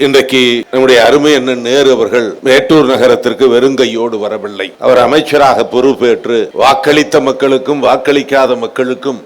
இன்றைக்கு நம்முடைய அருமை என்ன நேரு அவர்கள் மேட்டூர் நகரத்திற்கு வெறுங்கையோடு வரவில்லை. அவர் அமைச்சராக பொறுப்பேற்று வாக்களித்த மக்களுக்கும் வாக்களிக்காத மக்களுக்கும்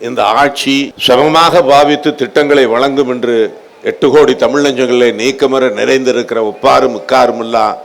இந்த ஆட்சி சமமாக பாவித்து திட்டங்களை வழங்கும் என்று எட்டு கோடி தமிழ் நெஞ்சங்களிலே நீக்கமர நிறைந்திருக்கிற ஒப்பாரும் உக்காரும்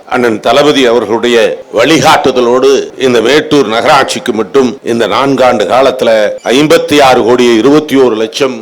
அண்ணன் தளபதி அவர்களுடைய வழிகாட்டுதலோடு இந்த மேட்டூர் நகராட்சிக்கு மட்டும் இந்த நான்காண்டு காலத்துல ஐம்பத்தி ஆறு கோடி இருபத்தி ஓரு லட்சம்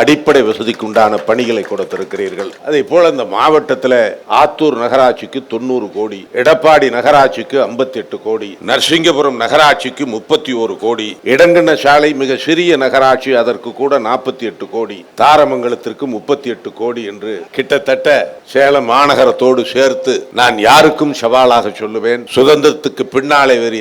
அடிப்படை வசதிக்கு உண்டான பணிகளை கொடுத்திருக்கிறீர்கள். அதே போல இந்த மாவட்டத்தில் ஆத்தூர் நகராட்சிக்கு தொண்ணூறு கோடி எடப்பாடி நகராட்சிக்கு 58 கோடி நரசிங்கபுரம் நகராட்சிக்கு முப்பத்தி ஒரு கோடி இடங்கண்ண சாலை மிக சிறிய நகராட்சி அதற்கு கூட நாற்பத்தி எட்டு கோடி தாரமங்கலத்திற்கு முப்பத்தி எட்டு கோடி என்று கிட்டத்தட்ட சேலம் மாநகரத்தோடு சேர்த்து நான் யாருக்கும் சவாலாக சொல்லுவேன். சுதந்திரத்துக்கு பின்னாலே வேறு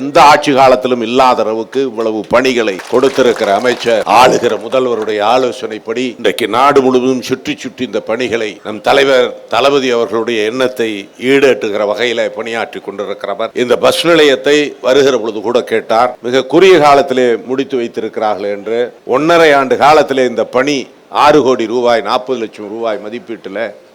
எந்த ஆட்சி காலத்திலும் இல்லாத அளவுக்கு இவ்வளவு பணிகளை கொடுத்திருக்கிற அமைச்சர் ஆளுகிற முதல்வருடைய ஆலோசனைப்படி இன்றைக்கு நாடு முழுவதும் சுற்றி சுற்றி இந்த பணிகளை நம் தலைவர் தளபதி அவர்களுடைய எண்ணத்தை ஈடேற்றுகிற வகையில பணியாற்றி கொண்டிருக்கிறவர் இந்த பஸ் நிலையத்தை வருகிற பொழுது கூட கேட்டார். மிக குறுகிய காலத்திலே முடித்து வைத்திருக்கிறார்கள் என்று. ஒன்றரை ஆண்டு காலத்திலே இந்த பணி ஆறு கோடி ரூபாய் நாற்பது லட்சம் ரூபாய் மதிப்பீட்டில்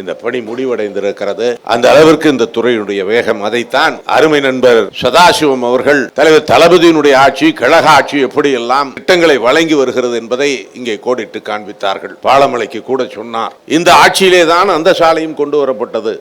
இந்த பணி முடிவடைந்திருக்கிறது. அந்த அளவிற்கு இந்த துறையினுடைய வேகம் அதைத்தான் அருமை நண்பர் சதாசிவம் அவர்கள் தலைவர் தளபதியினுடைய ஆட்சி கழக ஆட்சி எப்படி எல்லாம் திட்டங்களை வழங்கி வருகிறது என்பதை இங்கே கோடிட்டு காண்பித்தார்கள். பாலமலைக்கு கூட சொன்னார். இந்த ஆட்சியிலே தான் அந்த சாலையும் கொண்டு வரப்பட்டது.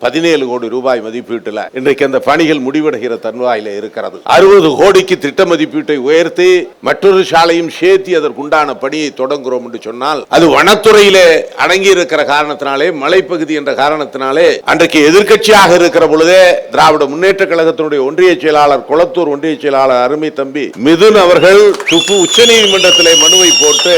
பதினேழு கோடி ரூபாய் மதிப்பீட்டில் இன்றைக்கு அந்த பணிகள் முடிவடைகிற தன்வாயில இருக்கிறது. அறுபது கோடிக்கு திட்ட மதிப்பீட்டை உயர்த்தி மற்றொரு சாலையும் சேர்த்து அதற்குண்டான பணியை தொடங்குகிறோம் என்று சொன்னால் அது வனத்துறையிலே அடங்கி இருக்கிற காரணத்தினாலே மலைப்பகுதி என்ற காரணத்தினாலே அன்றைக்கு எதிர்க்கட்சியாக இருக்கிற பொழுதே திராவிட முன்னேற்ற கழகத்தினுடைய ஒன்றிய செயலாளர் குளத்தூர் ஒன்றிய செயலாளர் அருமை தம்பி மிதுன் அவர்கள் துப்பு உச்சநீதிமன்றத்திலே மனுவை போட்டு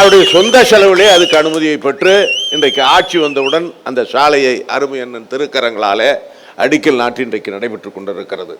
அவருடைய சொந்த செலவிலே அதுக்கு அனுமதியை பெற்று இன்றைக்கு ஆட்சி வந்தவுடன் அந்த சாலையை அருமை அண்ணன் திருக்கரங்களாலே அடிக்கல் நாட்டி இன்றைக்கு நடைபெற்று கொண்டிருக்கிறது.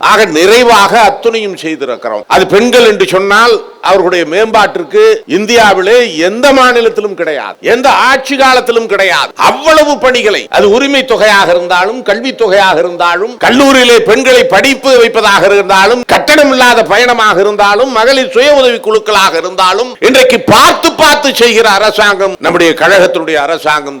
ஆக நிறைவாக அத்துணையும் செய்திருக்கிறோம். அது பெண்கள் என்று சொன்னால் அவர்களுடைய மேம்பாட்டிற்கு இந்தியாவிலே எந்த மாநிலத்திலும் கிடையாது. எந்த ஆட்சி காலத்திலும் கிடையாது. அவ்வளவு பணிகளை அது உரிமை தொகையாக இருந்தாலும் கல்வி தொகையாக இருந்தாலும் கல்லூரியிலே பெண்களை படிப்பு வைப்பதாக இருந்தாலும் கட்டணம் இல்லாத பயணமாக இருந்தாலும் மகளிர் சுய உதவி குழுக்களாக இருந்தாலும் இன்றைக்கு பார்த்து பார்த்து செய்கிற அரசாங்கம் நம்முடைய கழகத்தினுடைய அரசாங்கம்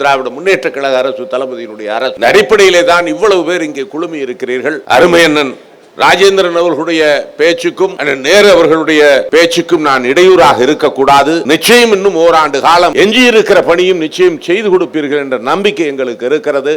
திராவிட முன்னேற்ற கழக அரசு தளபதியினுடைய அரசு அடிப்படையிலே தான் இவ்வளவு பேர் இங்கே குழுமி இருக்கிறீர்கள். அருமையண்ணன் ராஜேந்திரன் அவர்களுடைய பேச்சுக்கும் நேரு அவர்களுடைய பேச்சுக்கும் நான் இடையூறாக இருக்கக்கூடாது. நிச்சயம் இன்னும் ஓராண்டு காலம் எஞ்சி இருக்கிற பணியும் நிச்சயம் செய்து கொடுப்பீர்கள் என்ற நம்பிக்கை எங்களுக்கு இருக்கிறது.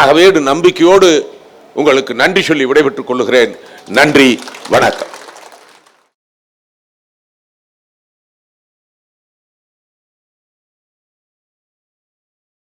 ஆகவே நம்பிக்கையோடு உங்களுக்கு நன்றி சொல்லி விடைபெற்றுக் கொள்கிறேன் நன்றி வணக்கம்.